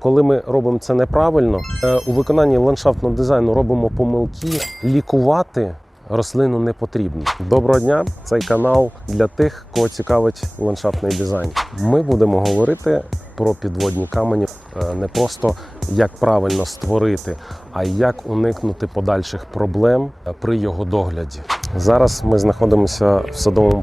Коли ми робимо це неправильно, е, у виконанні ландшафтного дизайну робимо помилки, лікувати рослину не потрібно. Доброго дня! Цей канал для тих, кого цікавить ландшафтний дизайн. Ми будемо говорити про підводні камені е, не просто як правильно створити, а як уникнути подальших проблем е, при його догляді. Зараз ми знаходимося в садовому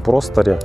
просторі,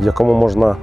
в якому можна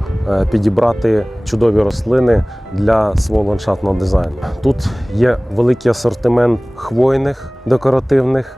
підібрати чудові рослини для свого ландшафтного дизайну. Тут є великий асортимент хвойних, декоративних,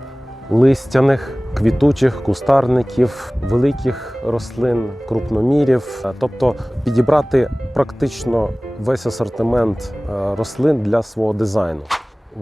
листяних, квітучих, кустарників, великих рослин, крупномірів. Е, Тобто підібрати практично весь асортимент е, рослин для свого дизайну.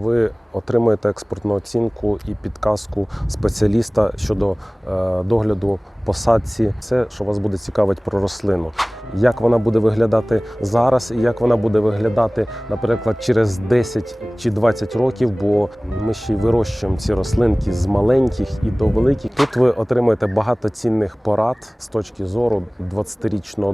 Ви отримуєте експортну оцінку і підказку спеціаліста щодо е, догляду посадці. Все, що вас буде цікавить про рослину. Як вона буде виглядати зараз, і як вона буде виглядати, наприклад, через 10 чи 20 років, бо ми ще й вирощуємо ці рослинки з маленьких і до великих. Тут ви отримуєте багато цінних порад з точки зору 20-річного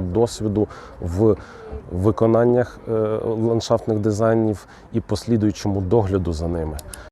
досвіду в виконаннях е, ландшафтних дизайнів і послідуючому догляду за ними.